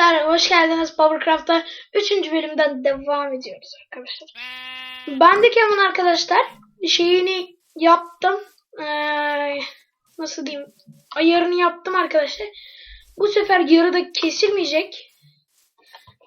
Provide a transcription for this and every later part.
arkadaşlar hoş geldiniz Powercraft'ta 3. bölümden devam ediyoruz arkadaşlar. Ben de Kemal arkadaşlar şeyini yaptım. Ee, nasıl diyeyim? Ayarını yaptım arkadaşlar. Bu sefer yarıda kesilmeyecek.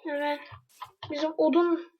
Evet. Bizim odun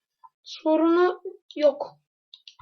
sorunu yok.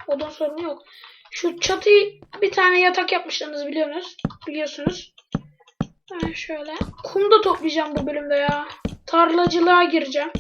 Odun sorunu yok. Şu çatıyı bir tane yatak yapmıştınız biliyorsunuz. Biliyorsunuz. Ben şöyle. Kum da toplayacağım bu bölümde ya. Tarlacılığa gireceğim.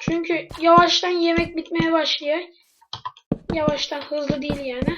Çünkü yavaştan yemek bitmeye başlıyor. Yavaştan hızlı değil yani.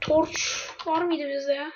Torç var mıydı bizde ya?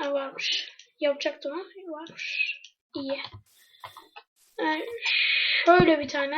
Ha, varmış. Yapacaktım ha. Varmış. İyi. Ee, şöyle bir tane.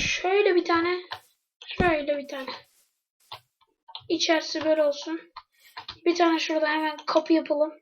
Şöyle bir tane. Şöyle bir tane. İçerisi böyle olsun. Bir tane şurada hemen kapı yapalım.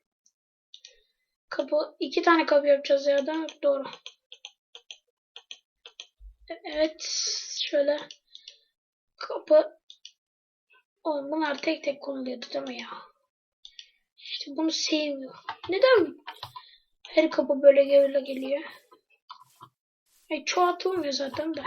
Kapı. iki tane kapı yapacağız ya da doğru. Evet. Şöyle. Kapı. Oğlum bunlar tek tek konuluyordu değil mi ya? İşte bunu sevmiyorum. Neden her kapı böyle böyle geliyor? E, çoğaltılmıyor zaten de.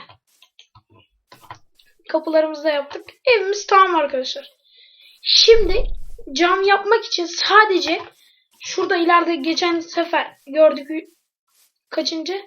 Kapılarımızı da yaptık. Evimiz tamam arkadaşlar. Şimdi cam yapmak için sadece şurada ileride geçen sefer gördük kaçıncı?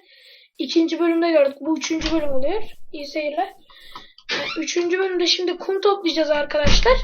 İkinci bölümde gördük. Bu üçüncü bölüm oluyor. İyi seyirler. Üçüncü bölümde şimdi kum toplayacağız arkadaşlar.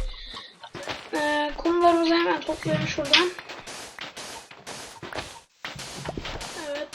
Ee, kumlarımızı hemen toplayalım şuradan. Evet.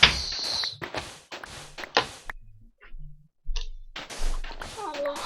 Allah.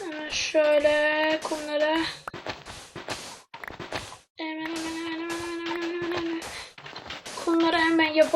Hemen şöyle kumları.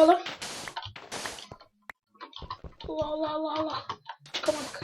Yapalım. Allah Allah Allah Allah. Çıkamadık.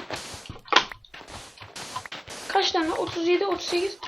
Kaç tane? 37, 38.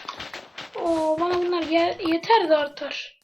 Oo, bana bunlar ye yeter de artar.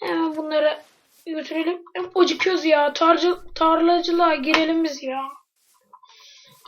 Hemen bunları götürelim. Hem acıkıyoruz ya. Tarcı, tarlacılığa girelim biz ya.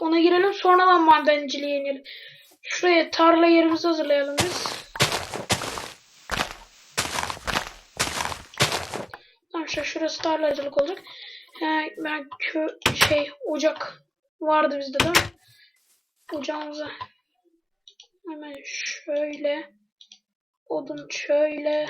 Ona girelim sonradan madenciliğe inelim. Şuraya tarla yerimizi hazırlayalım biz. İşte şurası tarlacılık olacak. He, ben kö şey ocak vardı bizde mi? Ocağımıza hemen şöyle odun şöyle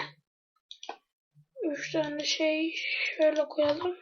üç tane şey şöyle koyalım.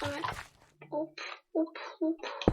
Hemen hop hop hop.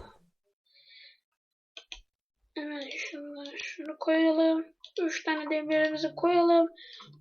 Hemen şunu, şunu koyalım. Üç tane demirimizi koyalım.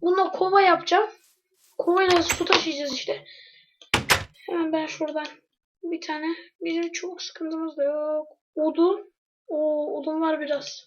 Bununla kova yapacağım. Kovayla su taşıyacağız işte. Hemen ben şuradan bir tane. Bizim çok sıkıntımız da yok. Odun. O odun var biraz.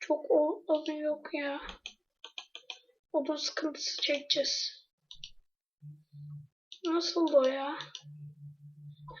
Çok odun yok ya. Odun sıkıntısı çekeceğiz. Nasıl o ya?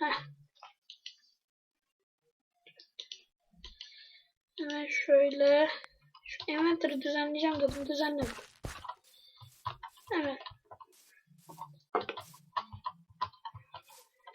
Heh. Hemen şöyle şu envanter'ı düzenleyeceğim dedim. Düzenledim. Evet.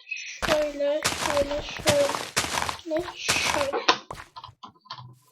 Şöyle, şöyle, şöyle, şöyle.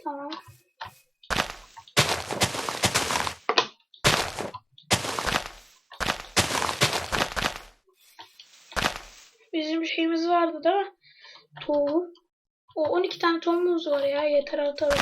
Tamam. Bizim şeyimiz vardı değil mi? Tohum. O 12 tane tohumumuz var ya. Yeter atalım.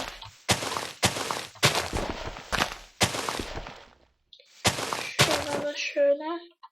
Şöyle.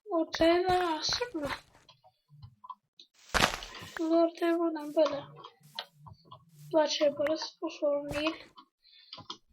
Ortaya asık mı? Bunu ortaya buradan böyle. Parça yaparız. O sorun değil.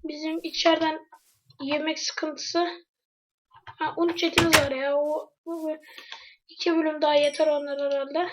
Bizim içeriden yemek sıkıntısı. Ha 13 etimiz var ya. O, o iki bölüm daha yeter onlar herhalde.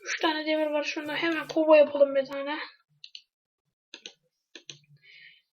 Üç tane demir var. Şunda hemen kova yapalım bir tane.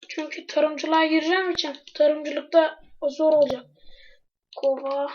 Çünkü tarımcılığa gireceğim için tarımcılıkta zor olacak. Kova.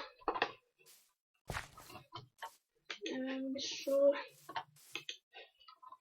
Hemen bir su.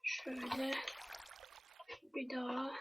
Şöyle. Bir daha.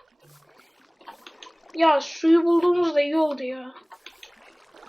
Ya suyu bulduğumuzda iyi oldu ya.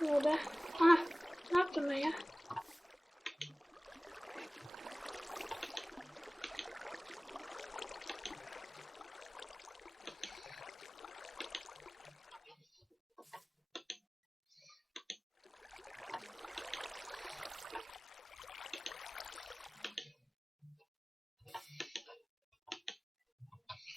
Böyle. Ana. Ne yaptım ben ya?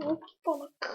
Hop balık.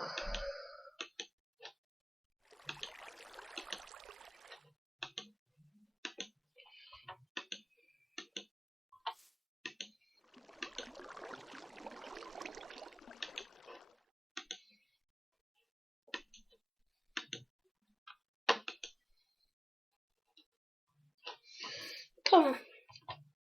Tamam.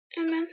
Hemen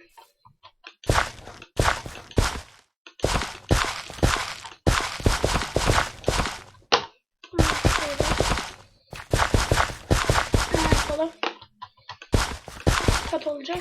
Hemen şöyle. Ne yapalım? Kat olacak.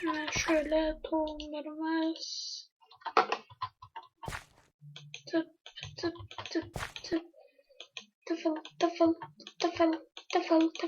Hemen şöyle tohumlarımız. Tıp tıp tıp tıp. Tıfıl tıfıl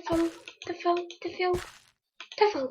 Tafel, tafel, tafel, tafel.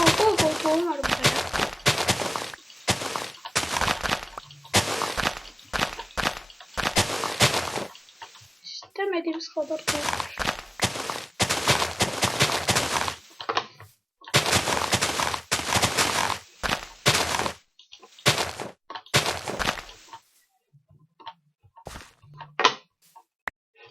Oldu, oldu, oldu. Umarım böyle. İstemediğimiz kadar korkmuş.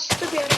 Var. Kastı bir ara.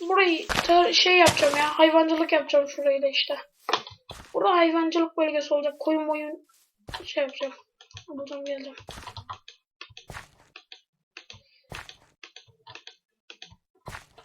Burayı şey yapacağım ya. Hayvancılık yapacağım şurayı da işte. Burası hayvancılık bölgesi olacak. Koyun moyun şey yapacağım. Buradan geleceğim.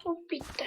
Hop bitti.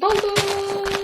Daldım.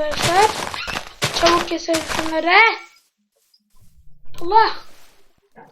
Arkadaşlar. Çabuk keselim şunları. Allah.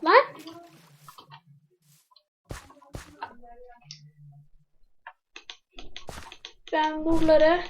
Lan. Ben buraları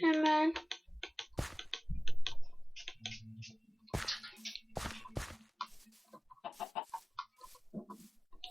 hemen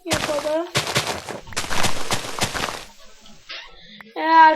yapalım.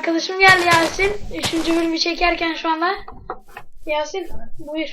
Arkadaşım geldi Yasin. Üçüncü bölümü çekerken şu anda. Yasin buyur.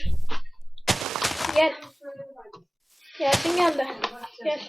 Gel. Yasin geldi. Gel.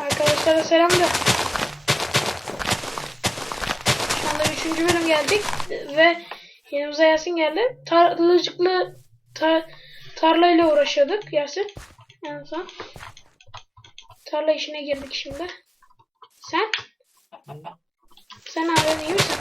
Arkadaşlara selam de. Şu anda üçüncü bölüm geldik ve yanımıza Yasin geldi. Tarlacıklı tar, tarlayla uğraşıyorduk Yasin. En son. Tarla işine girdik şimdi. Sen? Sen abi iyi misin?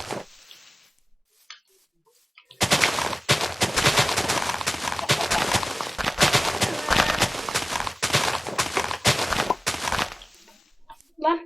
Lan.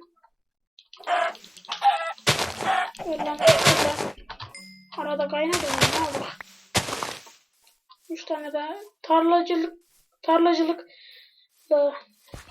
Öl lan. Arada kaynadı? Ne oldu? Üç tane daha. Tarlacılık. Tarlacılık da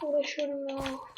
uğraşıyorum ya.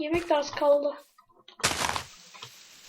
Yemek de az kaldı.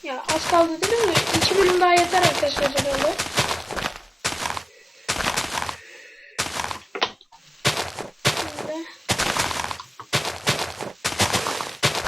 Ya az kaldı dedim mi? İki bölüm daha yeter arkadaşlar herhalde. Şimdi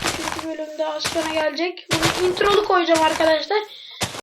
Üçüncü bölümde az sonra gelecek. Bunu introlu koyacağım arkadaşlar.